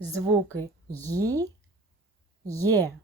звуки ї, є.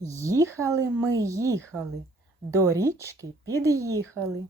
Їхали ми, їхали, до річки під'їхали.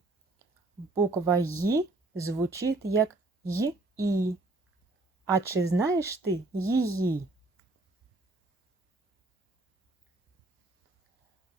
Буква Ї звучить як й-і. А чи знаєш ти її?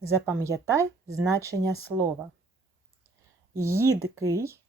Запам'ятай значення слова. Їдкий,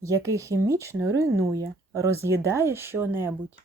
який хімічно руйнує, роз'їдає що-небудь.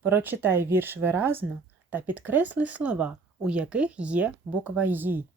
Прочитай вірш виразно та підкресли слова, у яких є буква Ї.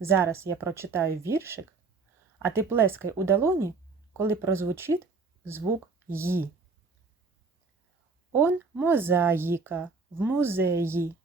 Зараз я прочитаю віршик, а ти плескай у долоні, коли прозвучить звук Ї. Он мозаїка в музеї.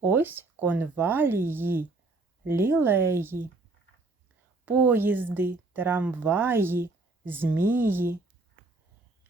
Ось конвалії, лілеї, поїзди, трамваї, змії,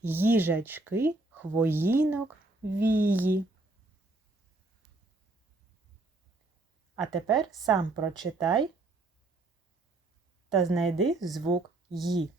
їжачки, хвоїнок, вії. А тепер сам прочитай та знайди звук Ї.